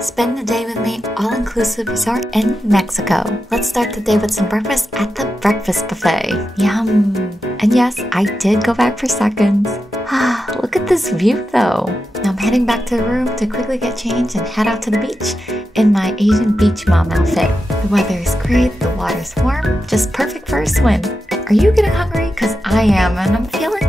Spend the day with me, all inclusive resort in Mexico. Let's start the day with some breakfast at the breakfast buffet. Yum! And yes, I did go back for seconds. Ah, look at this view though. Now I'm heading back to the room to quickly get changed and head out to the beach in my Asian beach mom outfit. The weather is great, the water's warm, just perfect for a swim. Are you getting hungry? Because I am, and I'm feeling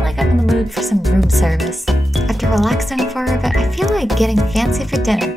like I'm in the mood for some room service. After relaxing for a bit, I feel like getting fancy for dinner.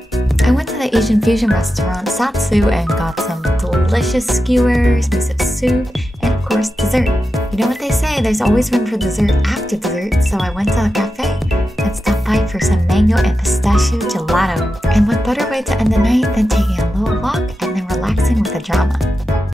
Fusion restaurant Satsu and got some delicious skewers, miso soup, and of course dessert. You know what they say, there's always room for dessert after dessert, so I went to a cafe and stopped by for some mango and pistachio gelato. And what better way to end the night than taking a little walk and then relaxing with a drama.